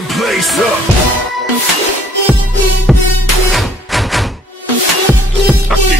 fucking place up. I